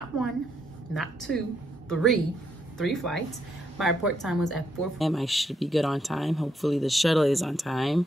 not one, not two, three, three flights. My report time was at 4 and I should be good on time. Hopefully the shuttle is on time.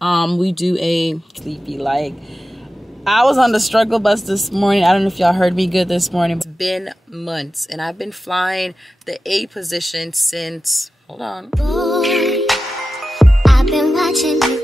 Um, we do a sleepy like I was on the struggle bus this morning. I don't know if y'all heard me good this morning. It's been months and I've been flying the A position since hold on. Boy, I've been watching you. you. Boy,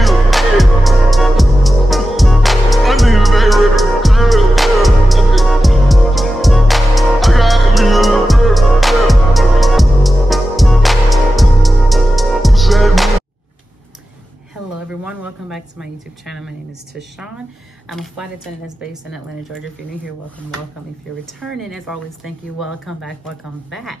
Tishawn. I'm a flight attendant that's based in Atlanta, Georgia. If you're new here, welcome, welcome. If you're returning, as always, thank you. Welcome back, welcome back.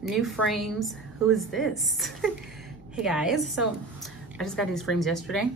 New frames. Who is this? hey guys, so I just got these frames yesterday.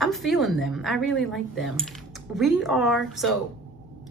I'm feeling them. I really like them. We are, so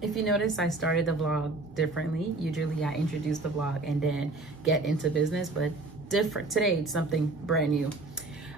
if you notice, I started the vlog differently. Usually I introduce the vlog and then get into business, but different. Today, it's something brand new.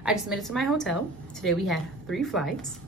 I just made it to my hotel. Today we had three flights,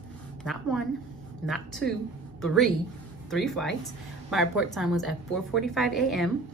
not one, not two, three, three flights. My report time was at 4.45 a.m.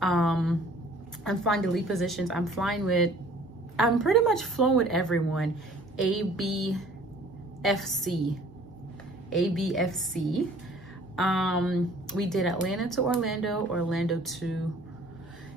Um, I'm flying the lead positions. I'm flying with, I'm pretty much flown with everyone. ABFC, ABFC. Um, we did Atlanta to Orlando, Orlando to,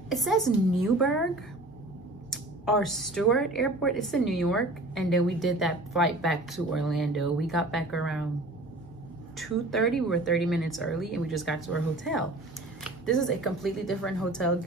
it says Newburgh, our Stewart Airport. It's in New York. And then we did that flight back to Orlando. We got back around 2.30. We were 30 minutes early and we just got to our hotel. This is a completely different hotel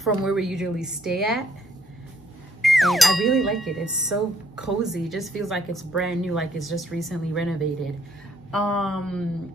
from where we usually stay at. And I really like it. It's so cozy. It just feels like it's brand new, like it's just recently renovated. Um,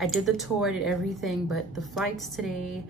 I did the tour, did everything, but the flights today,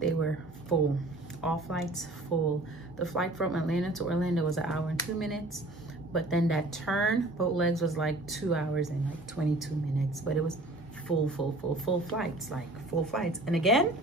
they were full. All flights full. The flight from Atlanta to Orlando was an hour and two minutes. But then that turn, boat legs was like two hours and like 22 minutes. But it was full, full, full, full flights, like full flights. And again,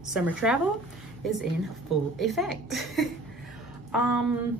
summer travel is in full effect. um,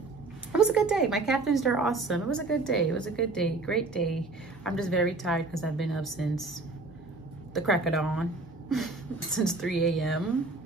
it was a good day. My captains, they're awesome. It was a good day. It was a good day. Great day. I'm just very tired because I've been up since the crack of dawn, since 3 a.m.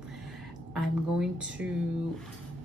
I'm going to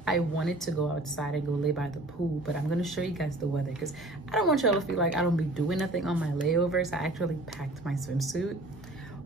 I wanted to go outside and go lay by the pool, but I'm gonna show you guys the weather because I don't want y'all to feel like I don't be doing nothing on my layovers. I actually packed my swimsuit,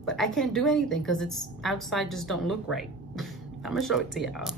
but I can't do anything because it's outside just don't look right. I'm gonna show it to y'all.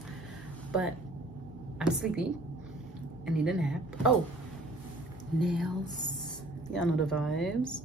But I'm sleepy. I need a nap. Oh, nails. Y'all know the vibes.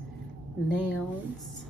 Nails.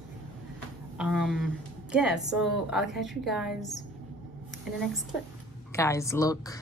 Um, yeah, so I'll catch you guys in the next clip guys look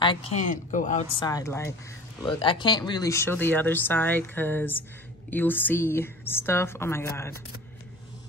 i can't go outside like look i can't really show the other side because you'll see stuff. Oh my god.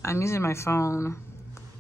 I'm using my phone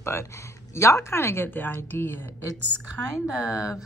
but y'all kind of get the idea. It's kind of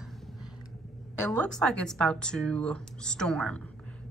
it looks like it's about to storm.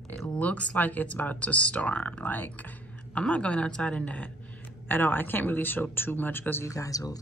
It looks like it's about to storm. Like i'm not going outside in that at all. I can't really show too much because you guys will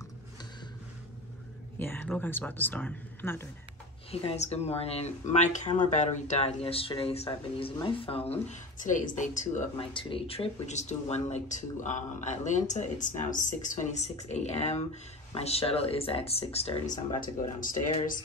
yeah, it's about to storm. I'm not doing that. Hey guys, good morning. My camera battery died yesterday, so I've been using my phone. Today is day two of my two-day trip. We just do one leg to um, Atlanta. It's now 6.26 a.m. My shuttle is at 6.30, so I'm about to go downstairs.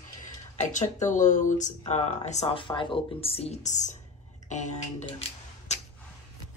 I checked the loads. Uh, I saw five open seats, and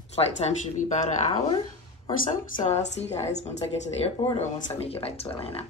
flight time should be about an hour or so. So I'll see you guys once I get to the airport or once I make it back to Atlanta.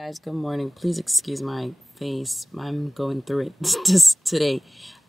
Guys good morning please excuse my face i'm going through it just today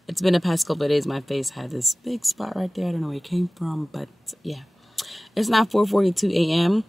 it's been a past couple of days my face had this big spot right there i don't know where it came from but yeah it's now 4:42 a.m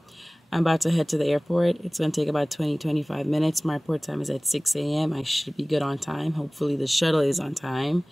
i'm about to head to the airport it's going to take about 20 25 minutes my report time is at 6 a.m i should be good on time hopefully the shuttle is on time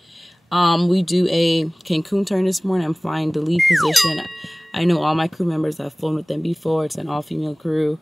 um, we do a Cancun turn this morning. I'm flying the lead position. I know all my crew members. I've flown with them before. It's an all-female crew.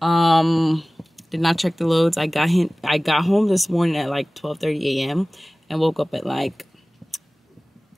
Um, did not check the loads. I got him, I got home this morning at like 12:30 a.m. and woke up at like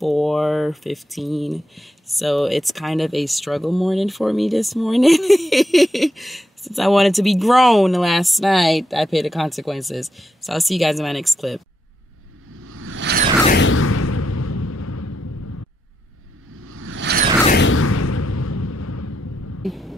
4:15. So it's kind of a struggle morning for me this morning. Since I wanted to be grown last night, I paid the consequences. So I'll see you guys in my next clip.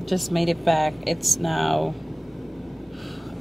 Just made it back. It's now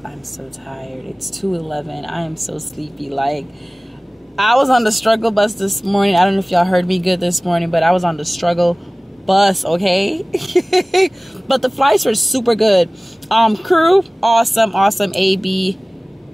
I'm so tired. It's 2:11. I am so sleepy. Like I was on the struggle bus this morning. I don't know if y'all heard me good this morning, but I was on the struggle bus, okay? but the flights were super good. Um crew, awesome, awesome AB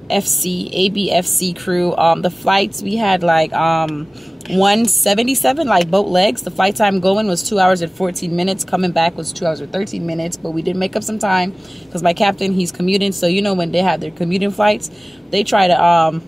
FC, ABFC crew. Um the flights we had like um 177 like boat legs. The flight time going was two hours and 14 minutes. Coming back was two hours and 13 minutes but we did make up some time because my captain he's commuting. So you know when they have their commuting flights they try to um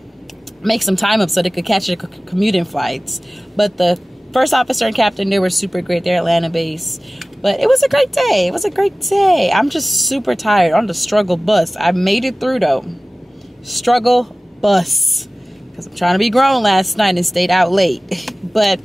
make some time up so they could catch the commuting flights. But the first officer and captain they were super great. They're atlanta base but it was a great day. It was a great day. I'm just super tired. On the struggle bus. I made it through though. Struggle bus because I'm trying to be grown last night and stayed out late. but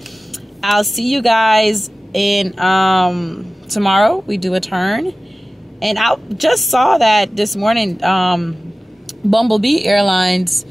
I'll see you guys in um, tomorrow. We do a turn. And I just saw that this morning, um, Bumblebee Airlines,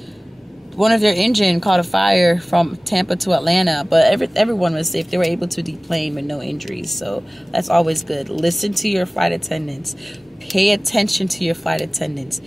one of their engine caught a fire from Tampa to Atlanta, but every, everyone was safe. They were able to deplane with no injuries, so that's always good. Listen to your flight attendants. Pay attention to your flight attendants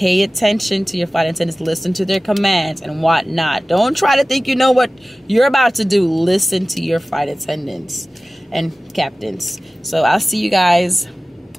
pay attention to your flight attendants, listen to their commands and whatnot. Don't try to think you know what you're about to do. Listen to your flight attendants and captains. So I'll see you guys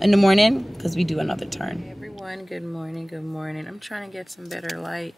in the morning because we do another turn. Hey everyone, good morning, good morning. I'm trying to get some better light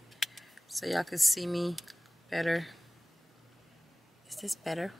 so y'all can see me better. Is this better?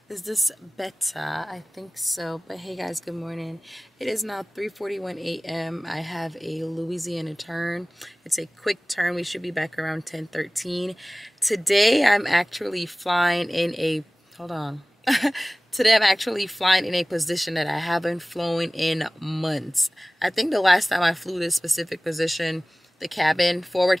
Is this better? I think so. But hey guys, good morning. It is now 3.41 a.m. I have a Louisiana turn. It's a quick turn. We should be back around 10.13. Today, I'm actually flying in a, hold on. Today I'm actually flying in a position that I haven't flown in months. I think the last time I flew this specific position, the cabin, forward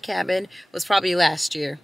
cabin, was probably last year.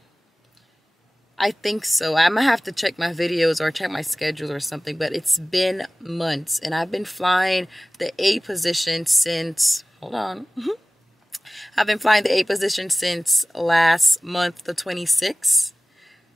I think so. I'm gonna have to check my videos or check my schedule or something, but it's been months and I've been flying the A position since, hold on. I've been flying the A position since last month, the 26th.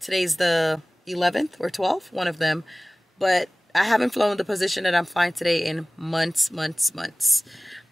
Today's the 11th or 12th, one of them. But I haven't flown the position that I'm flying today in months, months, months.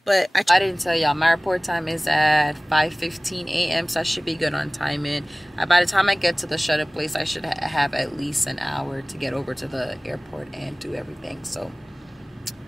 But I, I didn't tell y'all, my report time is at 5.15 a.m. So I should be good on timing. Uh, by the time I get to the shuttle place, I should ha have at least an hour to get over to the airport and do everything. So,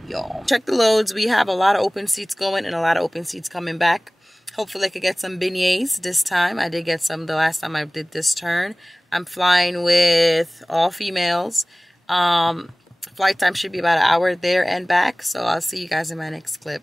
y'all. Check the loads. We have a lot of open seats going and a lot of open seats coming back. Hopefully I could get some beignets this time. I did get some the last time I did this turn. I'm flying with all females. Um, flight time should be about an hour there and back. So I'll see you guys in my next clip.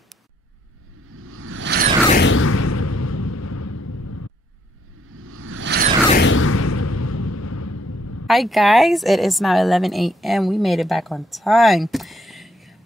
Hi guys, it is now 11 a.m. We made it back on time.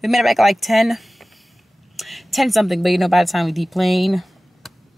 We made it back like 10, 10 something, but you know, by the time we deplane,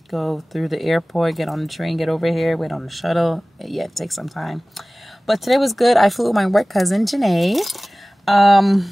go through the airport, get on the train, get over here, wait on the shuttle. Yeah, it takes some time. But today was good. I flew with my work cousin, Janae. Um,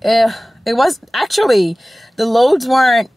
eh, it was actually, the loads weren't,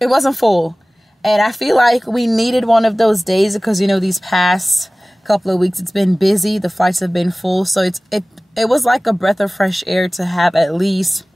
it wasn't full. And I feel like we needed one of those days because, you know, these past couple of weeks. It's been busy. The flights have been full. So it's it it was like a breath of fresh air to have at least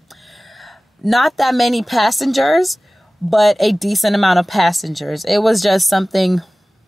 not that many passengers but a decent amount of passengers. It was just something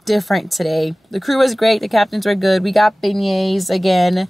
different today. The crew was great. The captains were good. We got beignets again.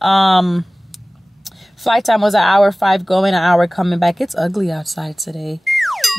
Um flight time was an hour five going an hour coming back. It's ugly outside today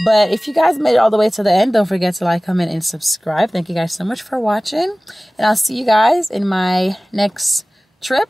but if you guys made it all the way to the end, don't forget to like, comment, and subscribe. Thank you guys so much for watching. And I'll see you guys in my next trip.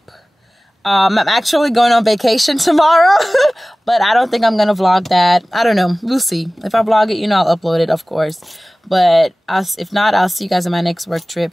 Um, I'm actually going on vacation tomorrow, but I don't think I'm going to vlog that. I don't know. We'll see. If I vlog it, you know, I'll upload it, of course. But I'll, if not, I'll see you guys in my next work trip.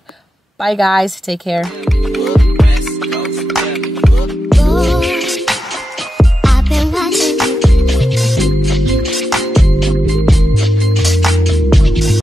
Bye, guys. Take care.